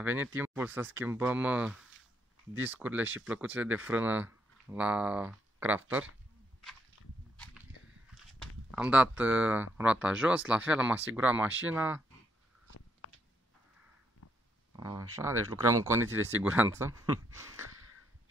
Vă salut! A venit timpul să schimbăm uh, discurile și plăcuțele de frână la crafter. Am dat uh, roata jos, la fel am asigurat mașina. Așa, deci lucrăm în condiții de siguranță.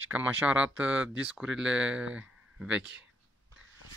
și cam așa arată discurile vechi.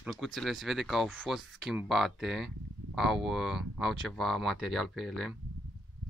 Plăcuțele se vede că au fost schimbate au, uh, au ceva material pe ele.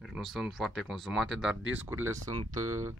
Deci nu sunt foarte consumate, dar discurile sunt uh,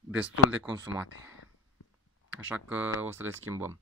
destul de consumate. Așa că o să le schimbăm.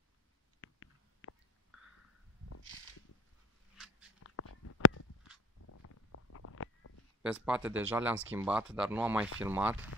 Pe spate deja le-am schimbat, dar nu am mai filmat.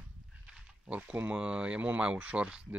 Oricum uh, e mult mai ușor de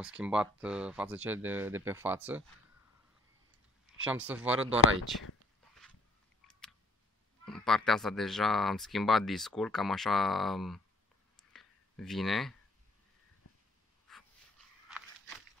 schimbat față cele de, de pe față și am să vă arăt doar aici. În partea asta deja am schimbat discul, cam așa vine.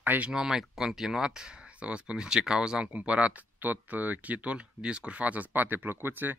Aici nu am mai continuat, să vă spun din ce cauză, am cumpărat tot uh, kitul, discuri față, spate, plăcuțe,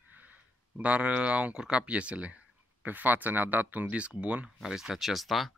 dar uh, au încurcat piesele. Pe față ne-a dat un disc bun, care este acesta,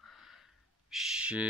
și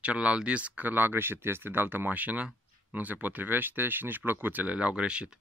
celălalt disc l-a greșit, este de altă mașină nu se potrivește și nici plăcuțele le-au greșit.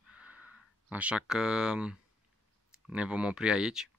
Așa că ne vom opri aici.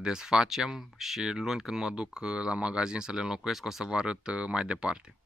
Desfacem și luni când mă duc la magazin să le înlocuiesc o să vă arăt uh, mai departe.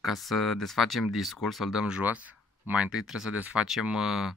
Ca să desfacem discul, să-l dăm jos, mai întâi trebuie să desfacem uh,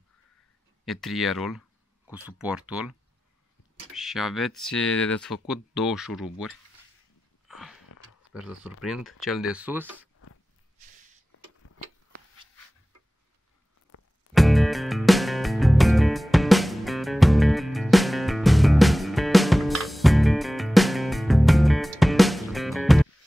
etrierul cu suportul și aveți de desfăcut două șuruburi. Sper să surprind. Cel de sus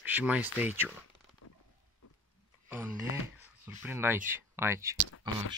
și mai este aici unul. Unde? Să surprind aici. Aici. Așa.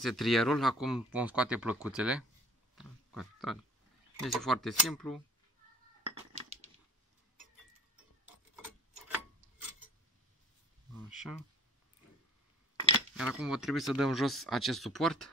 Scos etrierul, acum vom scoate plăcuțele. Este foarte simplu. Așa. Iar acum va trebui să dăm jos acest suport.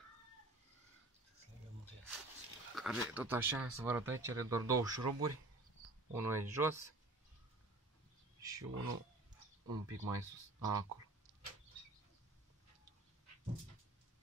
Care tot așa, să vă arăt aici, are doar două șuruburi. Unul e jos și unul un pic mai sus. A, acolo.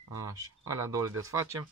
Așa. Alea două le desfacem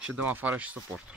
și dăm afară și suportul.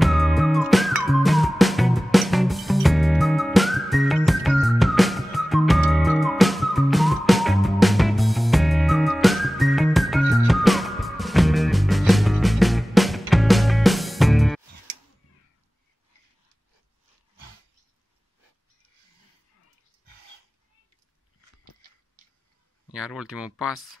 Iar ultimul pas,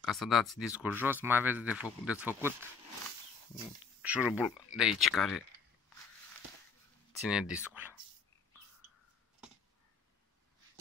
ca să dați discul jos, mai aveți de făcut, desfăcut șurubul de aici care ține discul.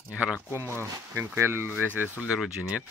Iar acum, pentru că el este destul de ruginit,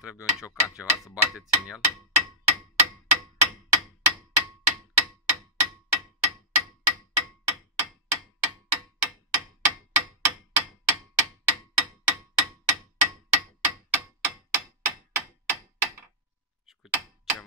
trebuie un ciocan ceva să bateți în el.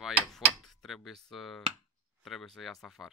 Ceva efort trebuie să trebuie să iasă afară.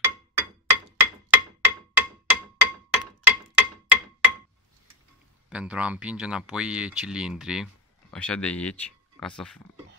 pentru a împinge înapoi cilindrii ăștia de aici, ca să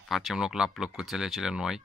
facem loc la plăcuțele cele noi,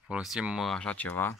folosim uh, așa ceva.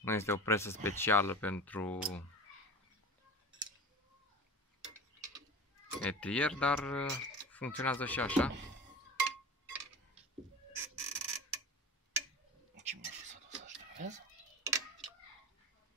Nu este o presă specială pentru etrier, dar uh, funcționează și așa.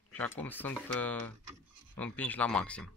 Și acum sunt uh, împinși la maxim.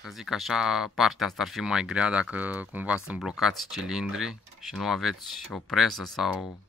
Să zic așa, partea asta ar fi mai grea dacă cumva sunt blocați cilindrii și nu aveți o presă sau...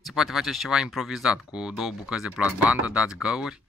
Se poate face și ceva improvizat, cu două bucăți de platbandă, dați găuri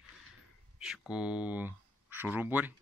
și cu șuruburi.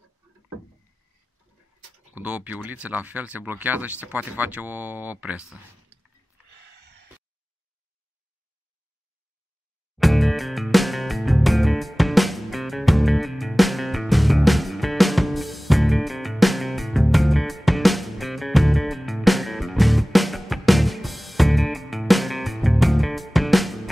Cu două piulițe la fel se blochează și se poate face o, o presă.